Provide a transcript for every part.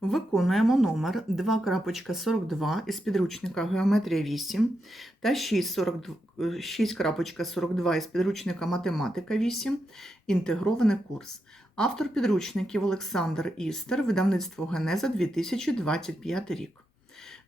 Виконуємо номер 2.42 із підручника Геометрія 8 та 6.42 6.42 із підручника Математика 8. Інтегрований курс. Автор підручників Олександр Істер, видавництво Генеза 2025 рік.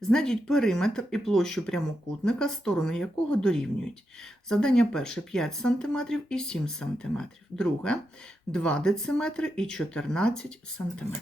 Знайдіть периметр і площу прямокутника, сторони якого дорівнюють. Завдання перше 5 см і 7 см. Друге 2 дециметри і 14 см.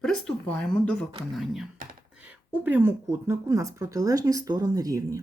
Приступаємо до виконання. У прямокутнику у нас протилежні сторони рівні.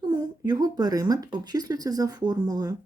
Тому його периметр обчислюється за формулою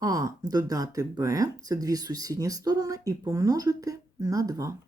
А додати Б це дві сусідні сторони, і помножити на 2.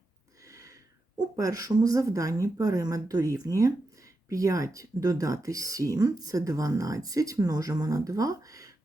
У першому завданні периметр дорівнює 5 додати 7 це 12, множимо на 2,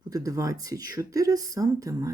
буде 24 см.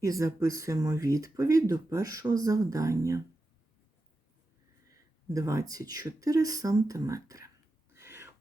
І записуємо відповідь до першого завдання. 24 см.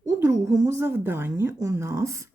У другому завданні у нас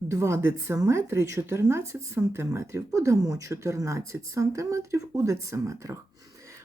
2 дециметри і 14 см. Подамо 14 см у дециметрах.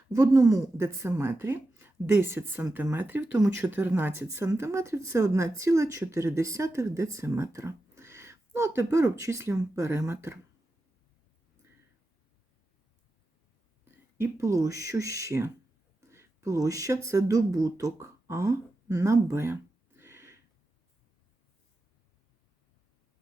В одному дециметрі 10 см, тому 14 см це 1,4 дециметра. Ну, а тепер обчислюємо периметр. І площу ще. Площа це добуток А на Б.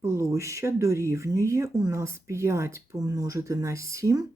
Площа дорівнює у нас 5 помножити на 7,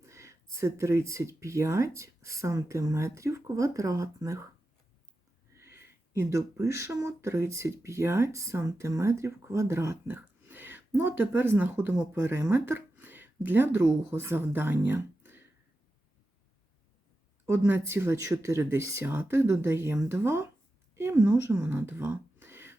це 35 сантиметрів квадратних. І допишемо 35 сантиметрів квадратних. Ну, а тепер знаходимо периметр для другого завдання. 1,4 додаємо 2 і множимо на 2.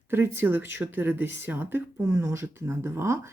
3,4 помножити на 2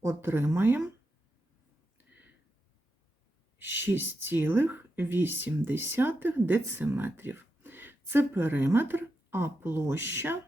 отримаємо 6,8 дециметрів. Це периметр, а площа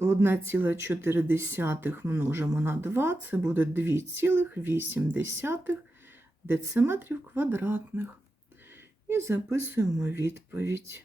1,4 множимо на 2, це буде 2,8 дециметрів квадратних. І записуємо відповідь.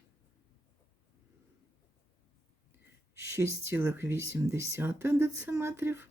6,8 дециметрів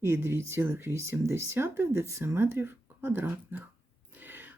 і 2,8 дециметрів квадратних.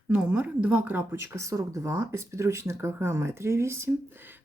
Номер 2.42 із підручника Геометрія 8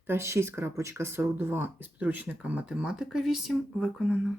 та 6.42 із підручника Математика 8 виконано.